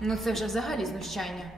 Ну це вже взагалі знущання.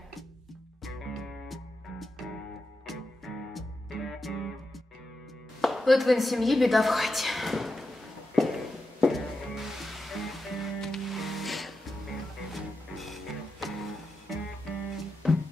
Литвин сім'ї біда в хаті.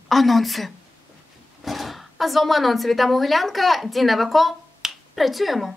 Анонси. А з вами анонси Віта Могилянка, Діна Вако. Працюємо.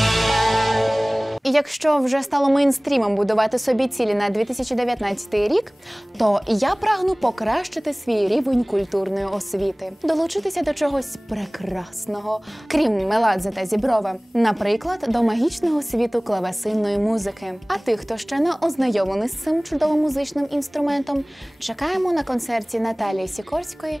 І якщо вже стало мейнстрімом будувати собі цілі на 2019 рік, то я прагну покращити свій рівень культурної освіти, долучитися до чогось прекрасного, крім Меладзе та Зіброва, наприклад, до магічного світу клавесинної музики. А тих, хто ще не ознайомлений з цим чудовим музичним інструментом, чекаємо на концерті Наталії Сікорської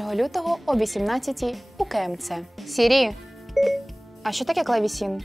1 лютого о 18 у КМЦ. Сірі, а що таке клавісін?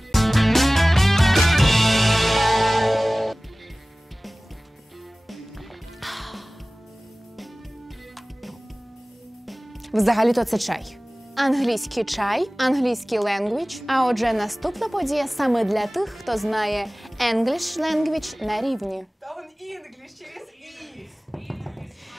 Взагалі-то це чай. Англійський чай, англійський language. А отже, наступна подія саме для тих, хто знає English language на рівні. Та он інгліш через і.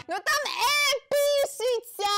Ну там е пишеться!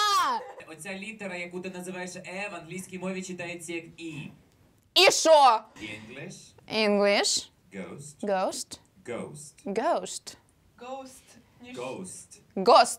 Оця літера, яку ти називаєш е, в англійській мові читається як і. І що? English, English, ghost, ghost, ghost, ghost, Ghost. ghost. ghost.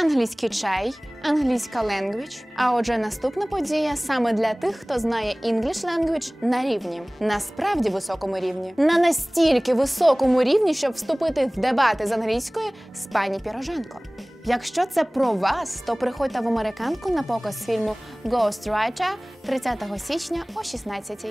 Англійський чай, англійська language. А отже, наступна подія саме для тих, хто знає English language на рівні, на справді високому рівні, на настільки високому рівні, щоб вступити в дебати з англійської з пані Піроженко. Якщо це про вас, то приходьте в американку на показ фільму Ghostwriter 30 січня о 16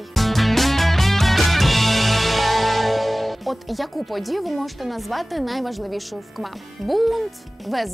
От яку подію ви можете назвати найважливішою в КМА? Бунт, ВЗ,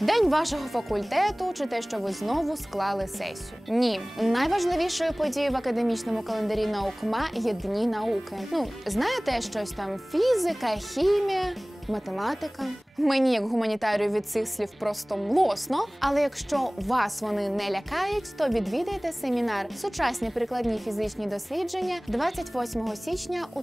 день вашого факультету чи те, що ви знову склали сесію? Ні, найважливішою подією в академічному календарі наукма є дні науки. Ну, знаєте, щось там фізика, хімія. Математика. Мені, як гуманітарію, від цих слів просто млосно. Але якщо вас вони не лякають, то відвідайте семінар Сучасні прикладні фізичні дослідження 28 січня у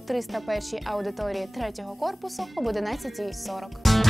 301 аудиторії 3 корпусу об 11.40.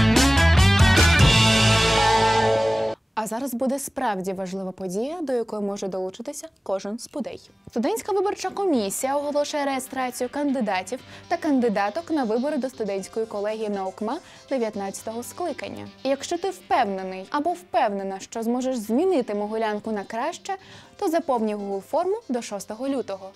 А зараз буде справді важлива подія, до якої може долучитися кожен з подей. Студентська виборча комісія оголошує реєстрацію кандидатів та кандидаток на вибори до студентської колегії наукма 19-го скликання. І якщо ти впевнений або впевнена, що зможеш змінити Могилянку на краще, то заповні Google форму до 6 лютого.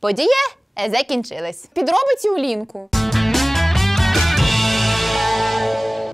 Подія закінчилась. Підробиці у лінку.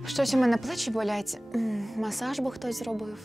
Щось у мене плечі болять. Масаж би хтось зробив.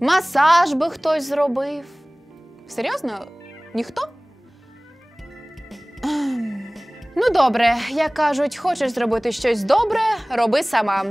Масаж би хтось зробив. Серйозно? Ніхто? Ну, добре, як кажуть, хочеш зробити щось добре, роби сама.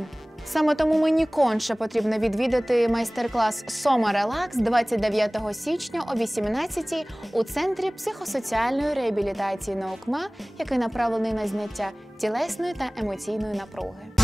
Саме тому мені конче потрібно відвідати майстер-клас Сома Релакс 29 січня о 18 у центрі психосоціальної реабілітації наукма, який направлений на зняття тілесної та емоційної напруги.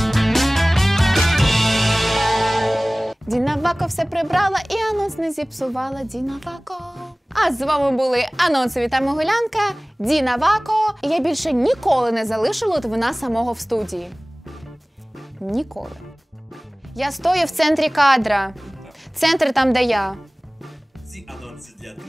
Діна Вако все прибрала і анонс не зіпсувала Діна Вако. А з вами були анонсові та Могилянка, Діна Вако. І я більше ніколи не залишу Литвина самого в студії. Ніколи. Я стою в центрі кадра. Центр там, де я. Ці анонси для тих,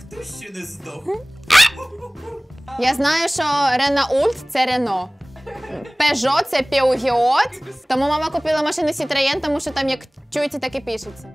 хто ще не здох. Я знаю, що Ренаульт це Рено. Пежо це Пеугіот. Тому мама купила машину Citroën, тому що там як чується, так і пишеться.